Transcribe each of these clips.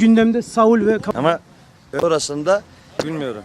gündemde Saul ve Ama orasında bilmiyorum.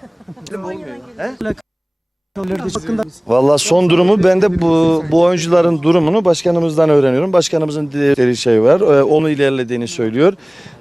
Hakkında Vallahi son durumu ben de bu bu oyuncuların durumunu başkanımızdan öğreniyorum. Başkanımızın dediği şey var. Ee, onu ilerlediğini söylüyor.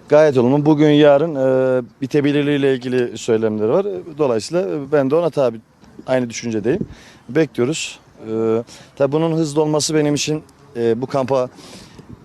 Gayet olumlu. Bugün yarın e, bitebilirliğiyle ilgili söylemleri var. Dolayısıyla ben de ona tabi aynı düşüncedeyim. Bekliyoruz. Ee, tabi bunun hızlı olması benim için e, bu kampa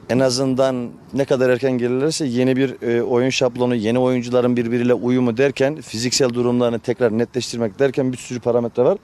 en azından ne kadar erken gelirlerse yeni bir e, oyun şablonu, yeni oyuncuların birbiriyle uyumu derken fiziksel durumlarını tekrar netleştirmek derken bir sürü parametre var.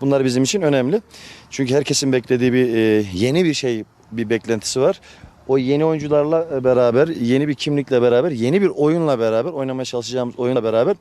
Bunlar bizim için önemli. Çünkü herkesin beklediği bir e, yeni bir şey, bir beklentisi var. O yeni oyuncularla beraber, yeni bir kimlikle beraber, yeni bir oyunla beraber, oynamaya çalışacağımız oyunla beraber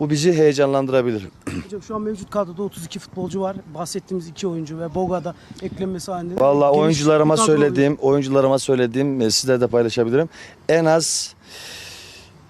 bu bizi heyecanlandırabilir. hocam şu an mevcut kadroda 32 futbolcu var. Bahsettiğimiz iki oyuncu ve Boga'da eklenmesi halinde. Geniş oyuncularıma bir kadro söylediğim, oyuncularıma söylediğim, e, de paylaşabilirim. En az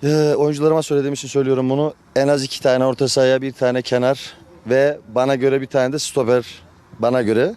e, oyuncularıma söylediğim için söylüyorum bunu. En az iki tane orta sahaya, bir tane kenar ve bana göre bir tane de stoper. Bana göre.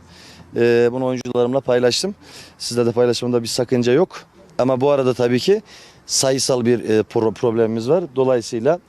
E, bunu oyuncularımla paylaştım. Sizlerle de paylaşmamda bir sakınca yok. Ama bu arada tabii ki sayısal bir e, pro- problemimiz var. Dolayısıyla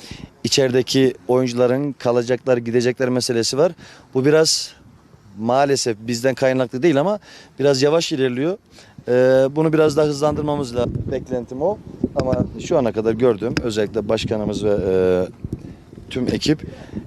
içerideki oyuncuların kalacaklar, gidecekler meselesi var. Bu biraz maalesef bizden kaynaklı değil ama biraz yavaş ilerliyor. Ee, bunu biraz daha hızlandırmamız lazım. Beklentim o. Ama şu ana kadar gördüğüm özellikle başkanımız ve e, tüm ekip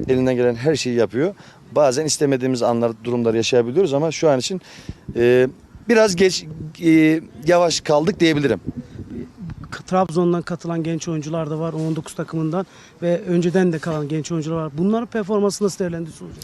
elinden gelen her şeyi yapıyor. Bazen istemediğimiz anlar, durumlar yaşayabiliyoruz ama şu an için e, biraz geç, e, yavaş kaldık diyebilirim. Trabzon'dan katılan genç oyuncular da var. 19 takımından ve önceden de kalan genç oyuncular var. Bunların performansı nasıl değerlendiriyorsunuz?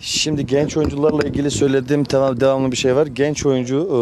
Şimdi genç oyuncularla ilgili söylediğim tamam devamlı bir şey var. Genç oyuncu e,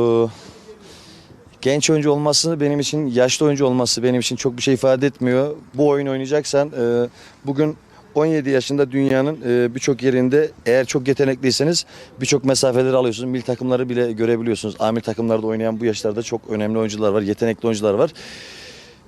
genç oyuncu olması benim için yaşlı oyuncu olması benim için çok bir şey ifade etmiyor. Bu oyun oynayacaksan e, bugün 17 yaşında dünyanın e, birçok yerinde eğer çok yetenekliyseniz birçok mesafeleri alıyorsunuz. Mil takımları bile görebiliyorsunuz. Amir takımlarda oynayan bu yaşlarda çok önemli oyuncular var, yetenekli oyuncular var.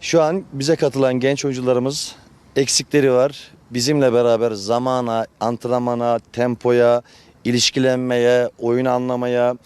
Şu an bize katılan genç oyuncularımız eksikleri var. Bizimle beraber zamana, antrenmana, tempoya, ilişkilenmeye, oyunu anlamaya,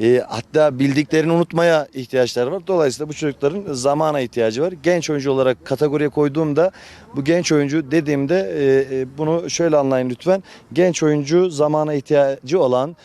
e, hatta bildiklerini unutmaya ihtiyaçları var. Dolayısıyla bu çocukların zamana ihtiyacı var. Genç oyuncu olarak kategoriye koyduğumda bu genç oyuncu dediğimde e, e, bunu şöyle anlayın lütfen. Genç oyuncu zamana ihtiyacı olan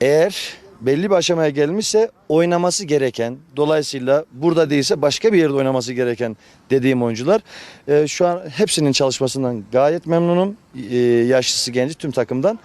eğer belli bir aşamaya gelmişse oynaması gereken dolayısıyla burada değilse başka bir yerde oynaması gereken dediğim oyuncular Ee, şu an hepsinin çalışmasından gayet memnunum. Ee, yaşlısı genci tüm takımdan.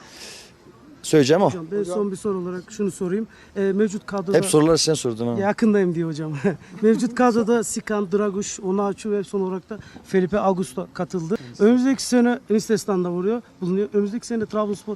Söyleyeceğim o. Hocam ben son bir soru olarak şunu sorayım. Ee, mevcut kadroda Hep soruları sen sordun ha. yakındayım diyor hocam. mevcut kadroda Sikan, Draguş, Onaçu ve son olarak da Felipe Augusto katıldı. Önümüzdeki sene Enistestan'da vuruyor, bulunuyor. Önümüzdeki sene Trabzonspor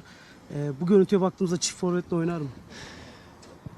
e, bu görüntüye baktığımızda çift forvetle oynar mı?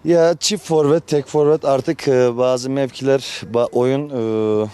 Ya çift forvet, tek forvet artık e, bazı mevkiler, ba- oyun e,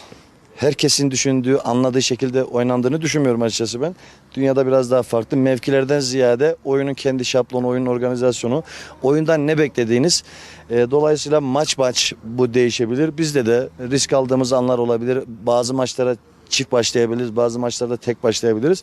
herkesin düşündüğü, anladığı şekilde oynandığını düşünmüyorum açıkçası ben. Dünyada biraz daha farklı. Mevkilerden ziyade oyunun kendi şablonu, oyunun organizasyonu, oyundan ne beklediğiniz. e, dolayısıyla maç maç bu değişebilir. Bizde de risk aldığımız anlar olabilir. Bazı maçlara çift başlayabiliriz, bazı maçlarda tek başlayabiliriz.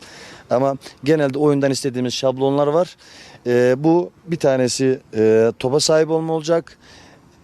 Ama genelde oyundan istediğimiz şablonlar var. E, bu bir tanesi e, topa sahip olma olacak.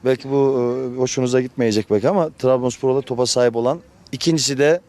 Belki bu e, hoşunuza gitmeyecek belki ama Trabzonspor'da topa sahip olan. İkincisi de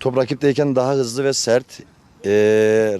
top rakipteyken daha hızlı ve sert, e,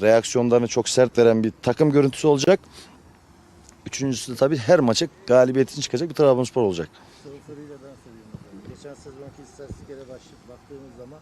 reaksiyonlarını çok sert veren bir takım görüntüsü olacak. Üçüncüsü de tabii her maça galibiyetin çıkacak bir Trabzonspor olacak. Soru soruyla ben sorayım. Geçen sezonki istatistiklere başlayıp baktığımız zaman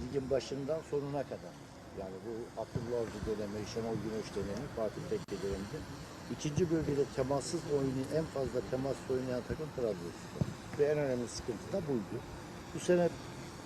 ligin başından sonuna kadar yani bu Abdullah Avcı dönemi, Şenol Güneş dönemi, Fatih Tekke döneminde ikinci bölgede temassız oyunu en fazla temas oynayan takım Trabzonspor. Ve en önemli sıkıntı da buydu. Bu sene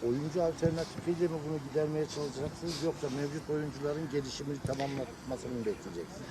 oyuncu alternatifiyle mi bunu gidermeye çalışacaksınız yoksa mevcut oyuncuların gelişimini tamamlatmasını mı bekleyeceksiniz?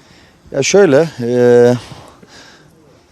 Ya şöyle, e,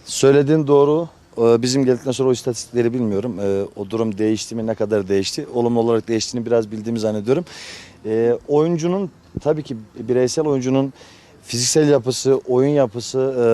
söylediğin doğru. E, bizim geldikten sonra o istatistikleri bilmiyorum. E, o durum değişti mi, ne kadar değişti? Olumlu olarak değiştiğini biraz bildiğimi zannediyorum. E, oyuncunun, tabii ki bireysel oyuncunun fiziksel yapısı, oyun yapısı, e,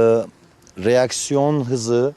reaksiyon hızı,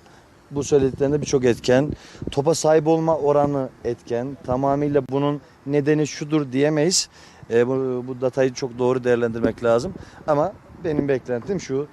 bu söylediklerinde birçok etken. Topa sahip olma oranı etken. Tamamıyla bunun nedeni şudur diyemeyiz. E, bu, bu datayı çok doğru değerlendirmek lazım. Ama benim beklentim şu.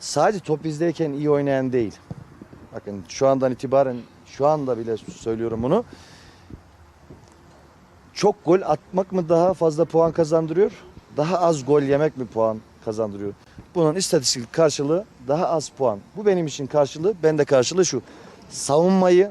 Sadece top bizdeyken iyi oynayan değil. Bakın şu andan itibaren şu anda bile söylüyorum bunu. çok gol atmak mı daha fazla puan kazandırıyor? Daha az gol yemek mi puan kazandırıyor? Bunun istatistik karşılığı daha az puan. Bu benim için karşılığı, ben de karşılığı şu. Savunmayı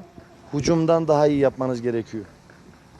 hücumdan daha iyi yapmanız gerekiyor.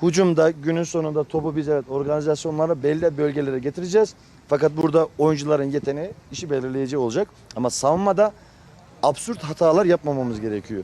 Hücumda günün sonunda topu biz evet organizasyonlara belli bölgelere getireceğiz. Fakat burada oyuncuların yeteneği işi belirleyici olacak. Ama savunmada absürt hatalar yapmamamız gerekiyor.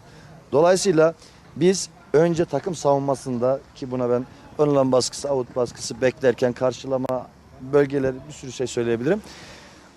Dolayısıyla biz önce takım savunmasında ki buna ben ön baskısı, out baskısı beklerken karşılama bölgeleri bir sürü şey söyleyebilirim.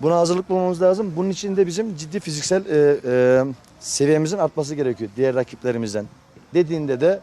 Buna hazırlıklı olmamız lazım. Bunun için de bizim ciddi fiziksel e, e, seviyemizin artması gerekiyor diğer rakiplerimizden. Dediğinde de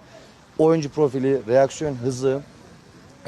oyuncu profili, reaksiyon hızı,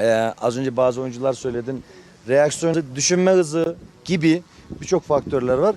e, az önce bazı oyuncular söyledin, reaksiyon düşünme hızı gibi birçok faktörler var.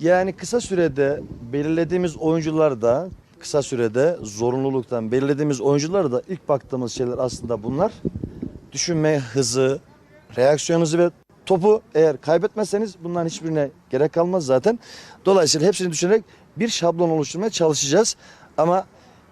Yani kısa sürede belirlediğimiz oyuncular da kısa sürede zorunluluktan belirlediğimiz oyuncular da ilk baktığımız şeyler aslında bunlar. Düşünme hızı, reaksiyon hızı ve topu eğer kaybetmezseniz bunların hiçbirine gerek kalmaz zaten. Dolayısıyla hepsini düşünerek bir şablon oluşturmaya çalışacağız. Ama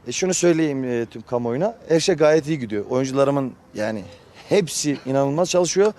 e, şunu söyleyeyim e, tüm kamuoyuna. Her şey gayet iyi gidiyor. Oyuncularımın yani hepsi inanılmaz çalışıyor.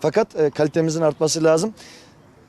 Fakat e, kalitemizin artması lazım.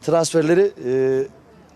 Transferleri e,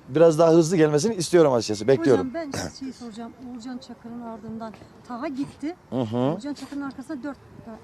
biraz daha hızlı gelmesini istiyorum açıkçası. Bekliyorum. Hocam ben şey soracağım. Uğurcan Çakır'ın ardından Taha gitti. Hı hı. Uğurcan Çakır'ın arkasında 4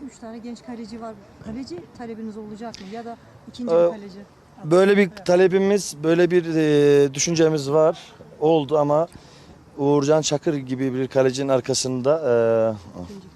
3 tane genç kaleci var. Kaleci talebiniz olacak mı? Ya da ikinci Ee, bir kaleci? Böyle bir talebimiz, böyle bir e, düşüncemiz var. Oldu ama Uğurcan Çakır gibi bir kalecinin arkasında e,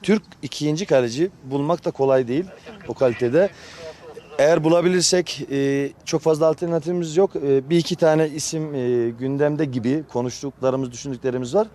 Türk ikinci kaleci bulmak da kolay değil o kalitede. Eğer bulabilirsek e, çok fazla alternatifimiz yok. E, bir iki tane isim e, gündemde gibi konuştuklarımız, düşündüklerimiz var.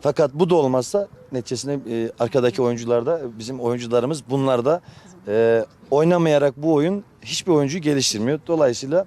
Fakat bu da olmazsa neticesinde e, arkadaki oyuncularda bizim oyuncularımız bunlar da e, oynamayarak bu oyun hiçbir oyuncuyu geliştirmiyor. Dolayısıyla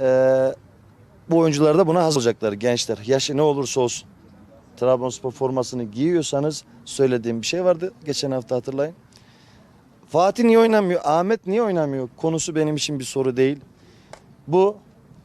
e, bu oyuncular da buna hazır olacaklar gençler. Yaşı ne olursa olsun. Trabzonspor formasını giyiyorsanız söylediğim bir şey vardı geçen hafta hatırlayın. Fatih niye oynamıyor? Ahmet niye oynamıyor? Konusu benim için bir soru değil. Bu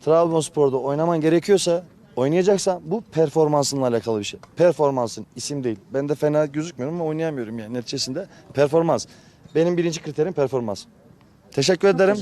Trabzonspor'da oynaman gerekiyorsa oynayacaksan bu performansınla alakalı bir şey. Performansın isim değil. Ben de fena gözükmüyorum ama oynayamıyorum yani neticesinde performans. Benim birinci kriterim performans. Teşekkür ederim.